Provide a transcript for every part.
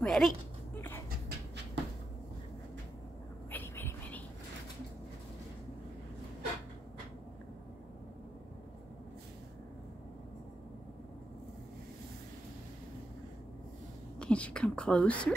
Ready? Ready, ready, ready. Can't you come closer?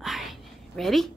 All right, ready?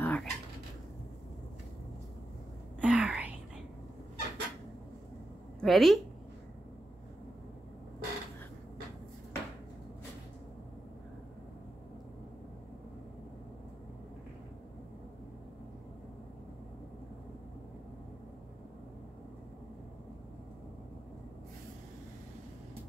All right. All right. Ready?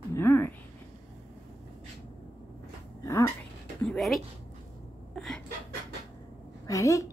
All right. All right. You ready? Ready?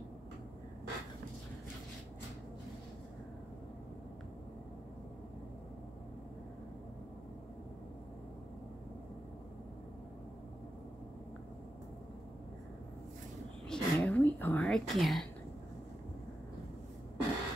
Again.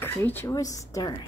Creature was stirring.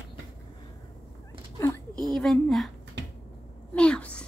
Not Even the mouse.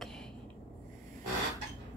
Okay.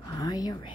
Are you ready?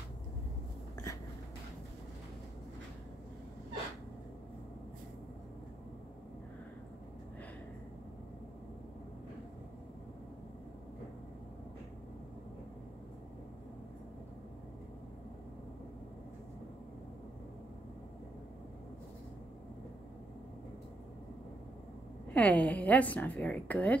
Hey, that's not very good.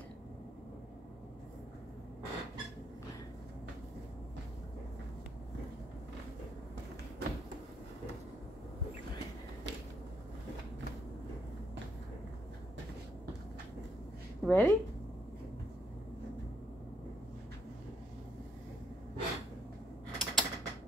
Ready?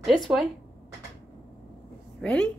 This way. Ready?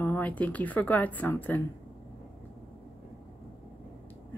Oh, I think you forgot something.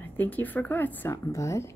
I think you forgot something, bud.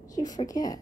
What'd you forget?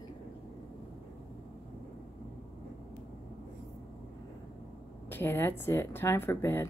Okay, that's it. Time for bed.